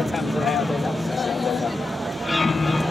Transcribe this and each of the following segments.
再唱，还要再唱，再唱，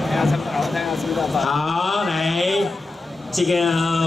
还要唱，还要唱到吧。好，来，这个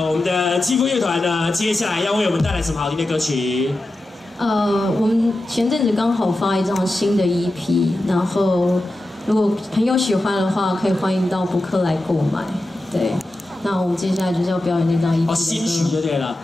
我们的肌肤乐团呢，接下来要为我们带来什么好听的歌曲？呃，我们前阵子刚好发一张新的 EP，然后如果朋友喜欢的话，可以欢迎到博客来购买。对，那我们接下来就是要表演那张 EP 哦，新曲就对了。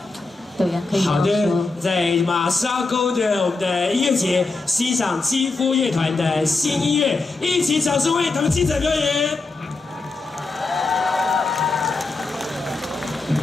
好的。，在马沙沟的我们的音乐节欣赏肌肤乐团的新音乐，一起掌声欢迎他们精彩表演。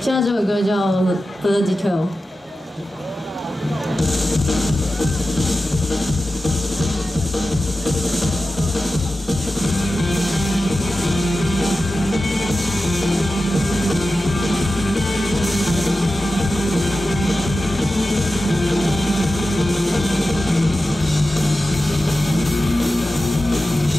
现在这首歌叫《The Detail》。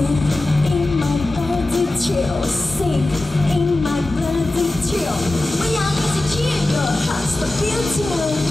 Sick in my body chill, sick in my body chill. We are the to your hearts for beauty.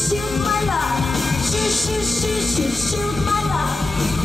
Shoot, shoot, shoot my love Shoot, shoot, shoot, shoot, shoot my love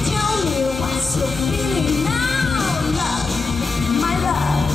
Tell me what's your feeling now, love My love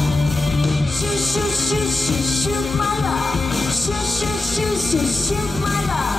Shoot, shoot, shoot, shoot, shoot my love Shoot, shoot, shoot, shoot, shoot my love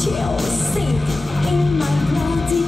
Sink in my bloody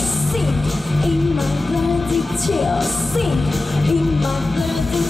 Sink in my bloody Sink in my bloody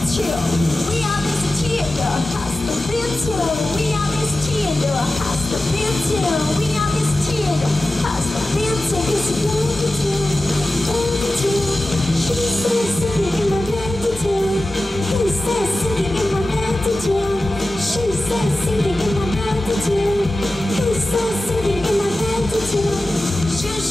We are this tear, has the beauty We are this tear,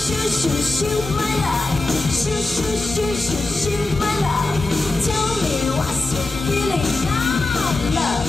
Shoot, shoot, shoot, my love Shoot, shoot, shoot, shoot, shoot my love Tell me what's your feeling now, love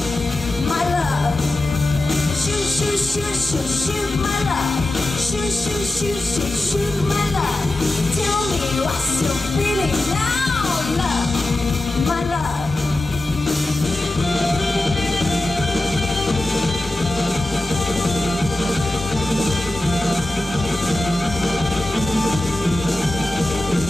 My love Shoot, shoot, shoot, shoot, shoot my love Shoot, shoot, shoot, shoot, shoot my love Tell me what's your feeling now,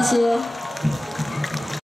一些。